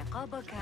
العقاب كان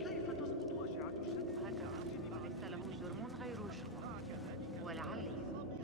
كيف تسقط أشعة الشمس هكذا ليس له جرم غير جرم ولعلي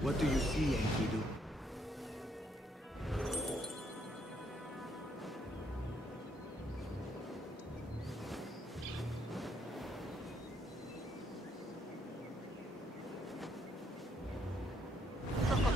What do you see, Enkidu?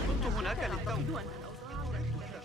كنت هناك للتو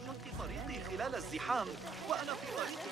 شق طريقي خلال الزحام وأنا في طريقي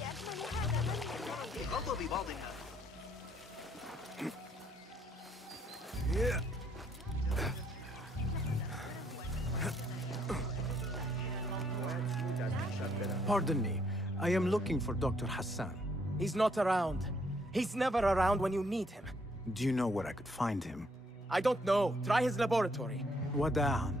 Pardon me. I am looking for Dr. Hassan. He's not around. He's never around when you need him. Do you know where I could find him? I don't know. Try his laboratory. Wadaan.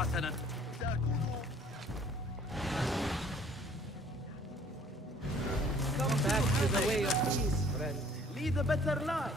حسنا Come back to the way of peace, friend. Lead a better life.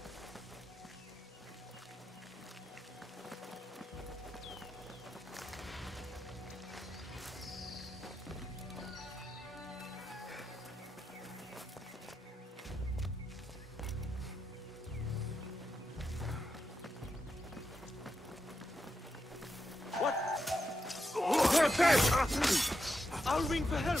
I'll ring for help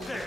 There.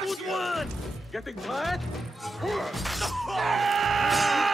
Good one! Getting tired? Ah!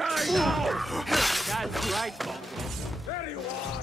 Die now! That's right, Bongo. There you are!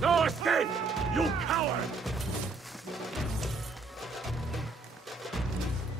No escape! You coward!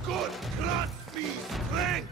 Good grant me strength!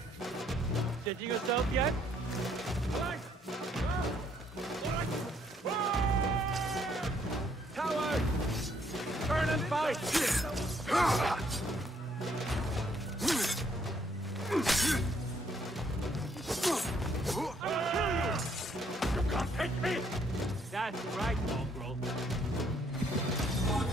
Stitching yourself yet? Fight!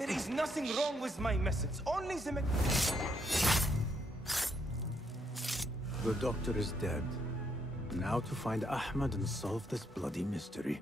There is nothing wrong with my methods, only the me- The doctor is dead. Now to find Ahmed and solve this bloody mystery.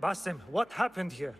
Basim, what happened here?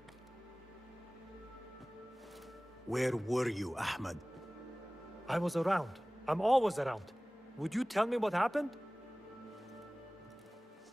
Where were you, Ahmed? I was around. I'm always around. Would you tell me what happened?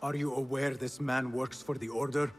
Are you aware this man works for the Order?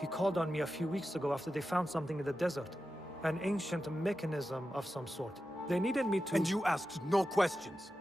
He called on me a few weeks ago after they found something in the desert. An ancient mechanism of some sort. They needed me to... And you asked no questions?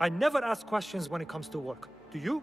I never ask questions when it comes to work. Do you?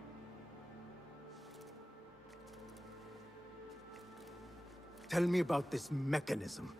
Tell me about this mechanism.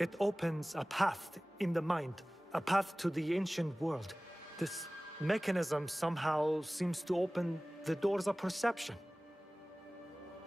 It opens a path in the mind, a path to the ancient world. This mechanism somehow seems to open the doors of perception.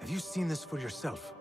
Have you seen this for yourself?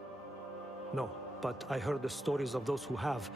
No, but I heard the stories of those who have.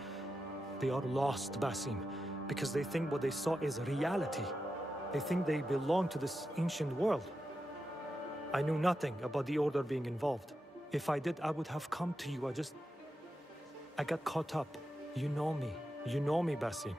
They are lost, Basim, because they think what they saw is reality. They think they belong to this ancient world. I knew nothing about the Order being involved. If I did, I would have come to you. I just... I got caught up. You know me. You know me, Basim.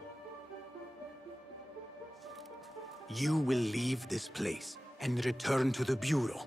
You will leave this place and return to the Bureau.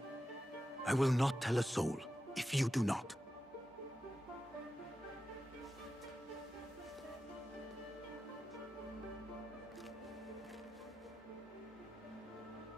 I will not tell a soul if you do not.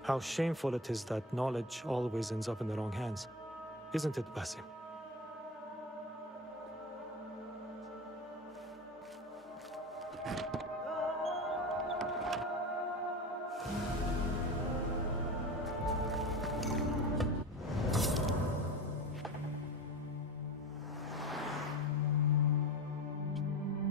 How shameful it is that knowledge always ends up in the wrong hands. Isn't it, Basim?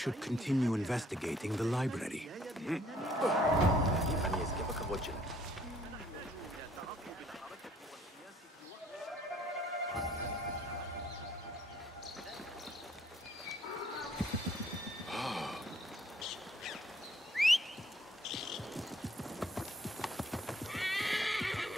should continue investigating the library.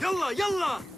يلا يلا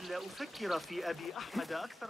ألا أفكر في أبي أحمد أكثر.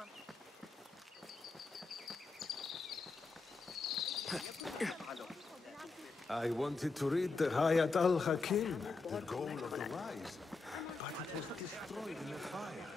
I wanted to read the Hayat al-Hakim, the goal of the wise, but it was destroyed in a fire.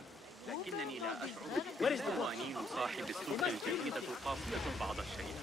لكنني لا أشعر بقوانين صاحب السوق الجيدة قاسية بعض الشيء.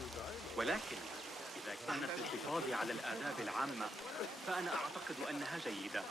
ولكن إذا كان في الحفاظ على الآداب العامة فأنا أعتقد أنها جيدة.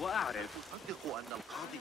وأعرف أصدق أن القاضي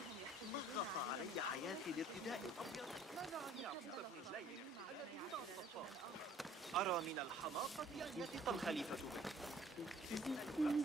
علي حياتي لارتداء الأبيض. ماذا عن يعقوب بن زيد الذي يدعى الصفار أرى من الحماقة أن يثق الخليفة بأس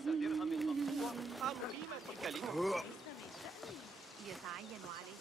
درهم مقطوع عن قيمة كلمة يتعين علي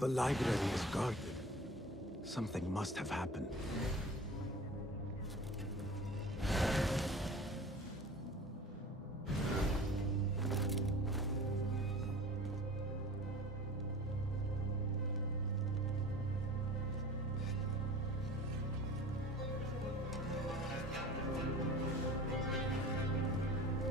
The library is guarded. Something must have happened.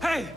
Hey!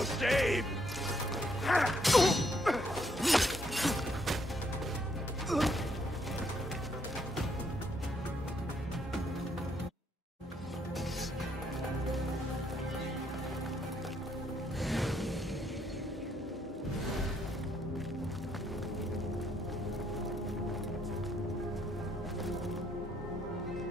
You're out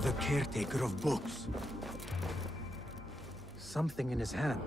The caretaker of books. Something in his hand.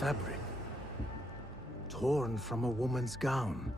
Fabric. Torn from a woman's gown.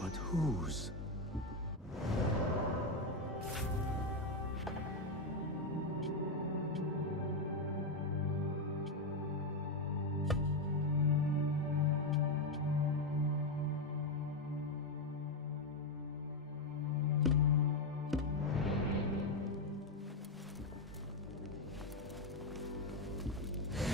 But whose?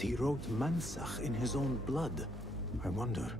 But he wrote Mansach in his own blood. I wonder.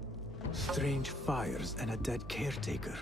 Strange fires and a dead caretaker.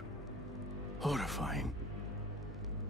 Horrifying.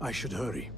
I should hurry.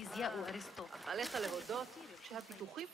الفيزياء وارسطو عليك لهدوت شهادة تخيف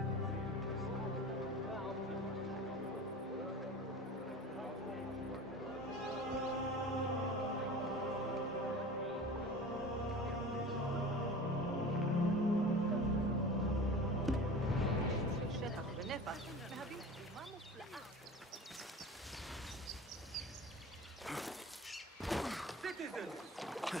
the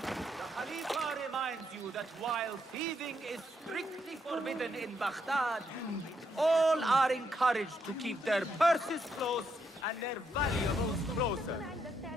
Khalifa reminds you that while thieving is strictly forbidden in Baghdad, all are encouraged to keep their purses close and their valuables closer,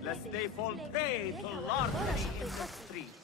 lest they fall prey to larceny in the streets.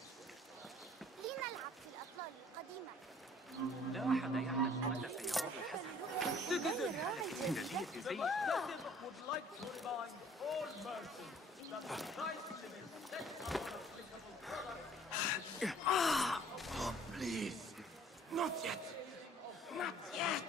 لنلعب في الأطلال القديمة لا أحد يعلم متى سيعود الحسن جديد زي would like to remind all merchants that the price Oh, please. Not yet. Not yet.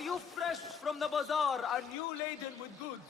are you fresh from the bazaar and new laden with goods?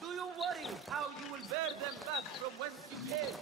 Do you worry how you will bear them back from whence you came?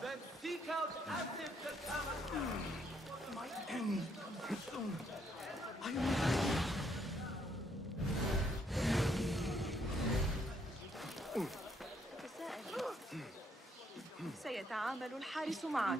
Then seek out Asif the Camel. My end comes soon. I سيتعامل الحارس معك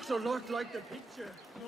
looks a lot like the picture, no?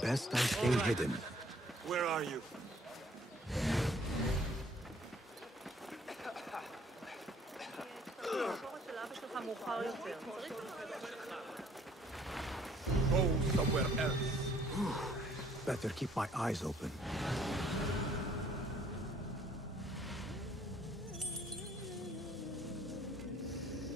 Best I stay hidden. Where are you? Go somewhere else. Better keep my eyes open.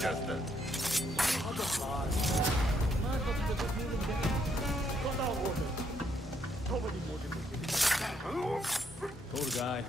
Wait, just a... Poor guy.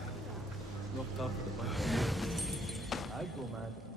Looked up the. I'd go mad.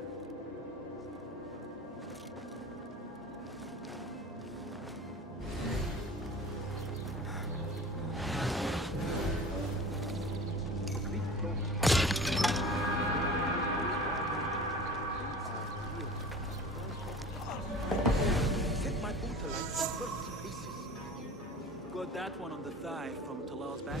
back.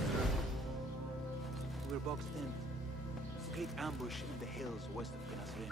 We were boxed in. Great ambush in the hills west of Qinnasrin.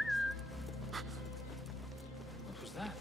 what was that?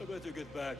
I better get back.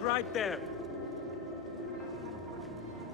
Right there!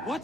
What?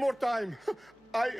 More time. I...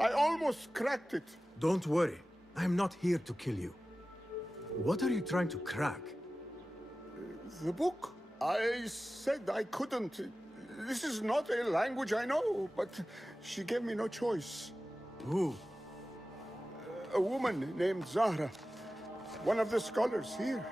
I almost cracked it. Don't worry. I'm not here to kill you. What are you trying to crack? The book? I said I couldn't. This is not a language I know, but she gave me no choice. Who? A woman named Zahra. One of the scholars here.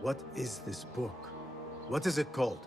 What is this book? What is it called?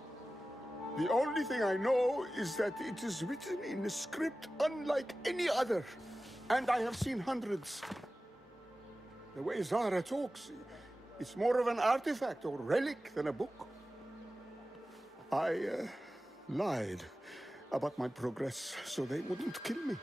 The only thing I know is that it is written in a script unlike any other. And I have seen hundreds. The way Zahra talks, it's more of an artifact or relic than a book. I uh, lied about my progress so they wouldn't kill me.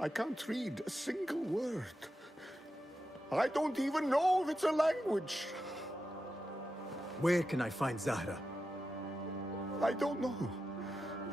I can't read a single word. I don't even know if it's a language. Where can I find Zahra? I don't know.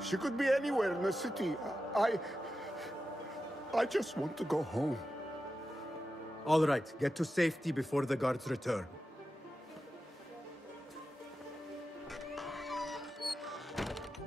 She could be anywhere in the city. I. I just want to go home. All right, get to safety before the guards return.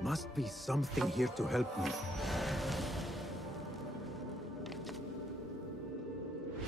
Must be something here to help me.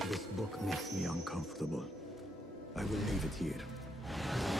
This book makes me uncomfortable. I will leave it here.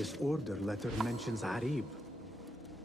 This order letter mentions Arib.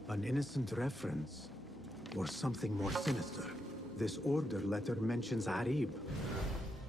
An innocent reference. Or something more sinister. This order letter mentions Arib.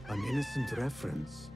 An innocent reference.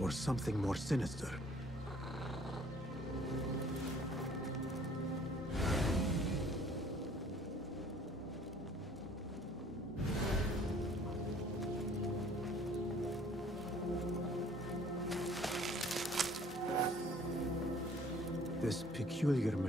Or something more sinister.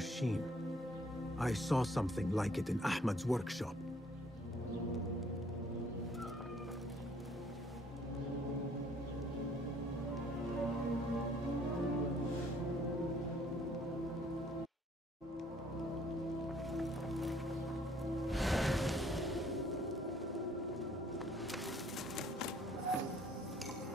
Machine. I saw something like it in Ahmad's workshop.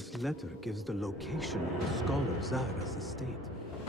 This letter gives the location of the scholar Zahra's estate.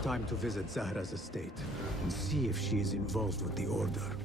Time to visit Zahra's estate and see if she is involved with the Order.